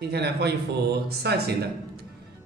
今天来画一幅扇形的，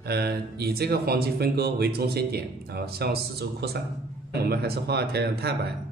呃，以这个黄金分割为中心点，然后向四周扩散。我们还是画调亮太白，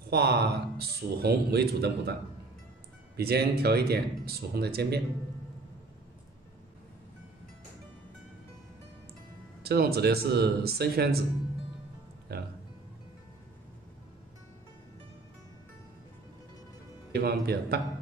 画曙红为主的牡丹，笔尖调一点曙红的渐变。这种指的是生宣纸，啊，地方比较大。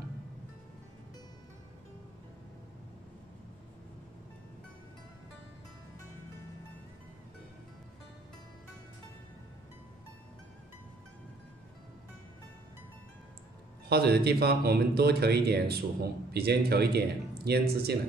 花嘴的地方，我们多调一点曙红，笔尖调一点胭脂进来。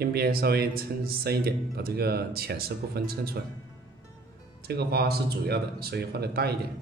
边边稍微撑深一点，把这个浅色部分撑出来。这个花是主要的，所以画的大一点，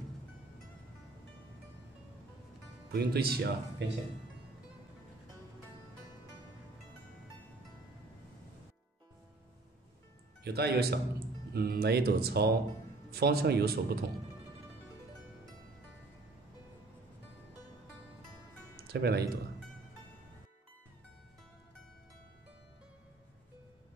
不用对齐啊，边线。有大有小，嗯，每一朵朝方向有所不同。这边来一朵。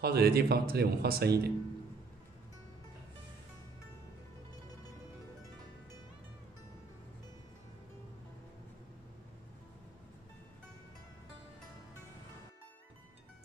花蕊的地方，这里我们画深一点。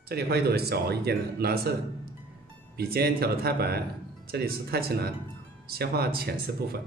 这里画一朵小一点的蓝色，笔尖调的太白，这里是太青蓝，先画浅色部分。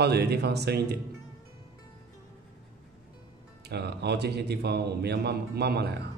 画嘴的地方深一点，啊，凹这些地方我们要慢慢慢来啊。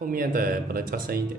后面的把它加深一点，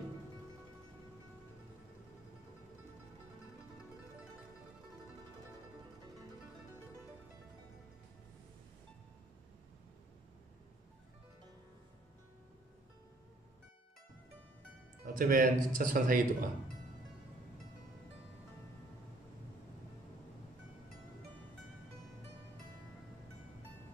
这边再穿插一朵啊。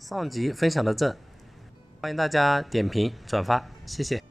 上集分享到这，欢迎大家点评转发。谢谢。